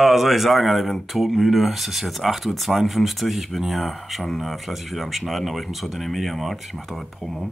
Ja, was soll ich sagen, Alter, ich bin todmüde. Es ist jetzt 8.52 Uhr. Ich bin hier schon äh, fleißig wieder am Schneiden, aber ich muss heute in den Mediamarkt. Ich mache da heute Promo.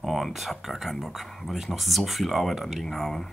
Und habe gar keinen Bock, weil ich noch so viel Arbeit anliegen habe.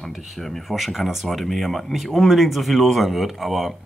Und ich äh, mir vorstellen kann, dass so heute im Mediamarkt nicht unbedingt so viel los sein wird, aber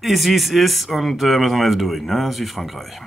ist wie es ist und äh, müssen wir jetzt durch, ne? Ist wie Frankreich.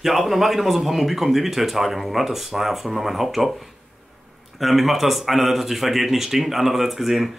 Ja, ab und dann mache ich nochmal so ein paar Mobilcom-Debitel-Tage im Monat. Das war ja früher mal mein Hauptjob. Ähm, ich mache das einerseits natürlich, weil Geld nicht stinkt, andererseits gesehen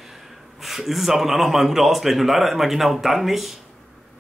ist es ab und an nochmal ein guter Ausgleich. Nur leider immer genau dann nicht,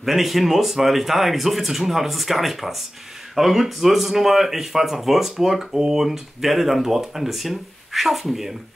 wenn ich hin muss, weil ich da eigentlich so viel zu tun habe, dass es gar nicht passt. Aber gut, so ist es nun mal. Ich fahre jetzt nach Wolfsburg und werde dann dort ein bisschen schaffen gehen.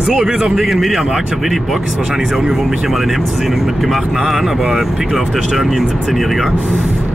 So, ich bin jetzt auf dem Weg in den Mediamarkt. Ich habe richtig Bock. Ist wahrscheinlich sehr ungewohnt, mich hier mal in Hemd zu sehen und mit gemachten Haaren, aber Pickel auf der Stirn wie ein 17-Jähriger.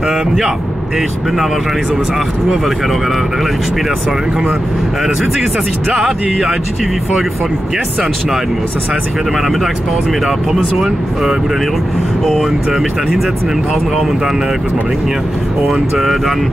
Ähm, ja, ich bin da wahrscheinlich so bis 8 Uhr, weil ich halt auch relativ spät erst hinkomme. Äh, das Witzige ist, dass ich da die IGTV-Folge von gestern schneiden muss. Das heißt, ich werde in meiner Mittagspause mir da Pommes holen, äh, gute Ernährung, und äh, mich dann hinsetzen in den Pausenraum und dann, äh, kurz mal blinken hier, und äh, dann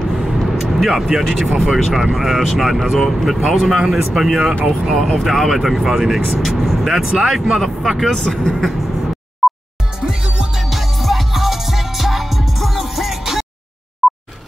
ja, die IGTV-Folge äh, schneiden. Also mit Pause machen ist bei mir auch äh, auf der Arbeit dann quasi nichts. That's life, motherfuckers!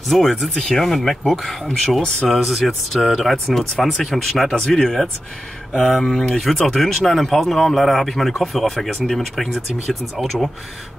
So, jetzt sitze ich hier mit MacBook im Schoß. Äh, es ist jetzt 13.20 Uhr und schneide das Video jetzt. Ähm, ich würde es auch drin schneiden im Pausenraum. Leider habe ich meine Kopfhörer vergessen. Dementsprechend setze ich mich jetzt ins Auto,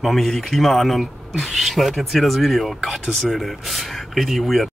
mache mir hier die Klima an und schneide jetzt hier das Video. Gottes Willen, richtig weird.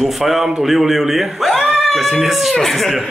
So, Feierabend, ole, ole, ole. Gleich die nächste Spaß ist hier.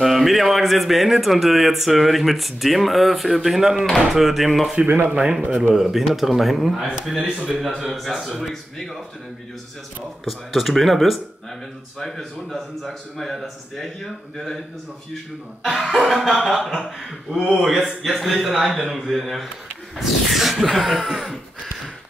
äh, Mediamarkt ist jetzt beendet und äh, jetzt äh, werde ich mit dem äh, Behinderten und äh, dem noch viel Behinderten da hinten, äh, Behinderteren da hinten. Nein, ich bin ja nicht so behinderte Das sagst du übrigens mega oft in deinen Videos, ist dir das mal aufgefallen? Dass, dass du behindert bist? Nein, wenn so zwei Personen da sind, sagst du immer, ja, das ist der hier und der da hinten ist noch viel schlimmer. uh, jetzt, jetzt will ich deine Einblendung sehen, ja.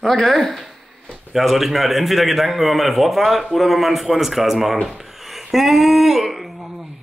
okay. Ja, sollte ich mir halt entweder Gedanken über meine Wortwahl oder über meinen Freundeskreis machen. Uh,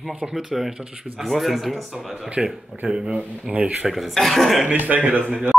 mach doch mit. Ich dachte, du spielst Achso, ja, sag das doch weiter. Okay, okay. Nee, ich fake das jetzt nicht. nee, ich fake das nicht. Wir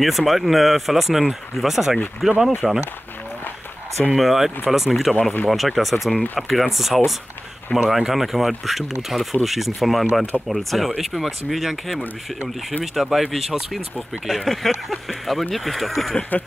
gehen jetzt zum alten äh, verlassenen, was ist das eigentlich? Güterbahnhof, ja, ne? Ja. Zum äh, alten verlassenen Güterbahnhof in Braunschweig. Da ist halt so ein abgeranztes Haus, wo man rein kann. Da können wir halt bestimmt brutale Fotos schießen von meinen beiden Topmodels hier. Hallo, ich bin Maximilian Kem und ich, und ich filme mich dabei, wie ich Hausfriedensbruch begehe. Abonniert mich doch bitte.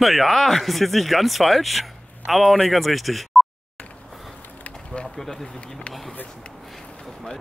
Naja, ist jetzt nicht ganz falsch, aber auch nicht ganz richtig. Ich hab gehört, dass die WG mit Michael Jackson auf Mal.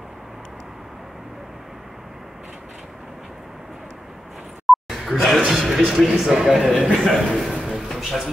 Richtig, richtig so geil, ey. Scheiß.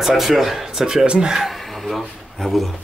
Zeit für, Zeit für Essen? Ja, Bruder. Ja, Bruder.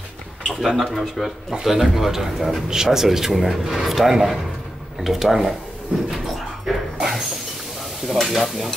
Auf deinen Nacken hab ich gehört. Auf deinen Nacken heute. Ja, Scheiße werde ich tun, ey. Auf deinen Nacken. Und auf deinen Nacken.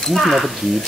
Guten Appetit.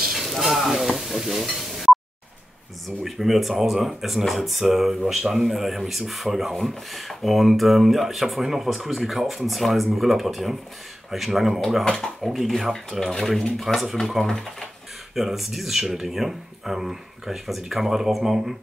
So, ich bin wieder zu Hause. Essen ist jetzt äh, überstanden. Äh, ich habe mich so voll gehauen. Und ähm, ja, ich habe vorhin noch was Cooles gekauft und zwar diesen Gorilla-Pot hier. Habe ich schon lange im Auge, gehabt, Auge gehabt. Äh, heute einen guten Preis dafür bekommen. Ja, das ist dieses schöne Ding hier. Ähm, da kann ich quasi die Kamera drauf mounten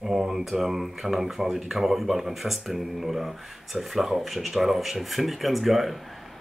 und ähm, kann dann quasi die Kamera überall dran festbinden oder ist halt flacher aufstellen, steiler aufstellen. Finde ich ganz geil.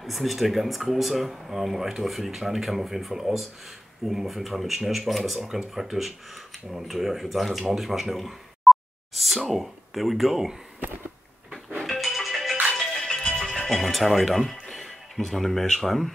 Ist nicht der ganz große, ähm, reicht aber für die kleine Cam auf jeden Fall aus. Oben auf jeden Fall mit Schnellsparer, das ist auch ganz praktisch. Und äh, ja, ich würde sagen, das mounte ich mal schnell um. So, there we go. Oh, mein Timer geht an. Ich muss noch eine Mail schreiben.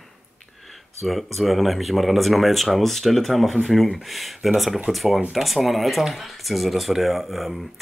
So, so, erinnere ich mich immer daran, dass ich noch Mails schreiben muss. Stelle Timer 5 Minuten. Denn das hat noch kurz Vorrang. Das war mein Alter, beziehungsweise das war der, ähm,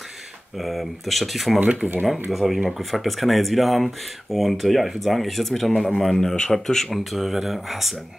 ähm, das Stativ von meinem Mitbewohner. Das habe ich ihm mal gefragt, das kann er jetzt wieder haben. Und äh, ja, ich würde sagen, ich setze mich dann mal an meinen äh, Schreibtisch und äh, werde hasseln.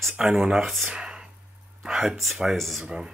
Es ist 1 Uhr nachts. Halb zwei ist es sogar.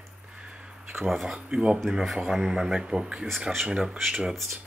Ich komme einfach überhaupt nicht mehr voran. Mein MacBook ist gerade schon wieder abgestürzt.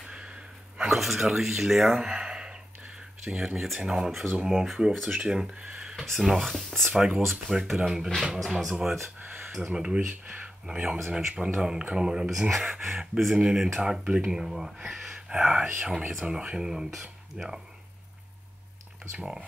Mein Kopf ist gerade richtig leer. Denke, ich werde mich jetzt hinhauen und versuchen, morgen früh aufzustehen. Es sind noch zwei große Projekte, dann bin ich auch erstmal soweit erstmal durch. Und dann bin ich auch ein bisschen entspannter und kann auch mal ein bisschen, ein bisschen in den Tag blicken. Aber ja, ich hau mich jetzt nur noch hin und ja, bis morgen.